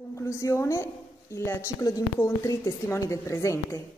Conclusione, il ciclo di incontri testimoni del presente.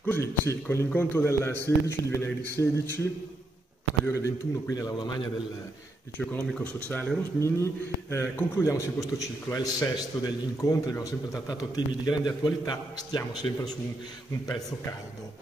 Così, sì, con l'incontro del 16 di venerdì 16 alle ore 21 qui nell'aula magna del liceo economico sociale Rosmini, eh, concludiamo questo ciclo, è il sesto degli incontri, abbiamo sempre trattato temi di grande attualità, stiamo sempre su un, un pezzo caldo.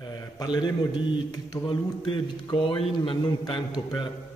Eh, parleremo di criptovalute, bitcoin, ma non tanto per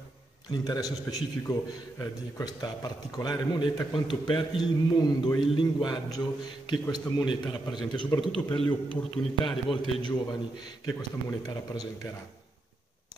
l'interesse specifico eh, di questa particolare moneta quanto per il mondo e il linguaggio che questa moneta rappresenta e soprattutto per le opportunità rivolte ai giovani che questa moneta rappresenterà.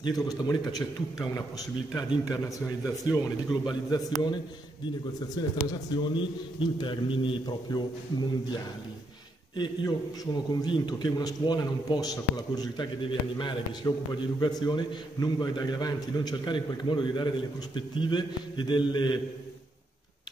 Dietro questa moneta c'è tutta una possibilità di internazionalizzazione, di globalizzazione, di negoziazione e transazioni in termini proprio mondiali. E io sono convinto che una scuola non possa, con la curiosità che deve animare chi si occupa di educazione, non guardare avanti, non cercare in qualche modo di dare delle prospettive e delle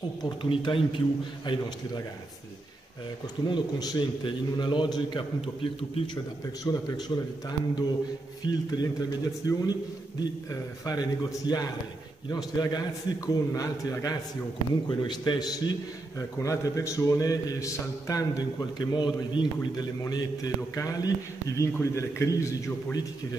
opportunità in più ai nostri ragazzi. Eh, questo mondo consente in una logica appunto peer-to-peer, cioè da persona a persona, evitando filtri e intermediazioni, di eh, fare negoziare i nostri ragazzi con altri ragazzi o comunque noi stessi, eh, con altre persone e saltando in qualche modo i vincoli delle monete locali, i vincoli delle crisi geopolitiche che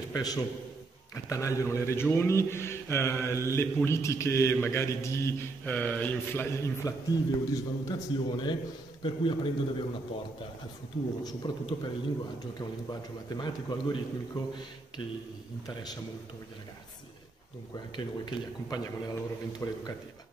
spesso attanagliano le regioni, eh, le politiche magari di eh, infla- inflattive o di svalutazione per cui apprendo ad avere una porta al futuro, soprattutto per il linguaggio, che è un linguaggio matematico, algoritmico, che interessa molto i ragazzi, dunque anche noi che li accompagniamo nella loro avventura educativa.